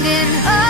again. Oh.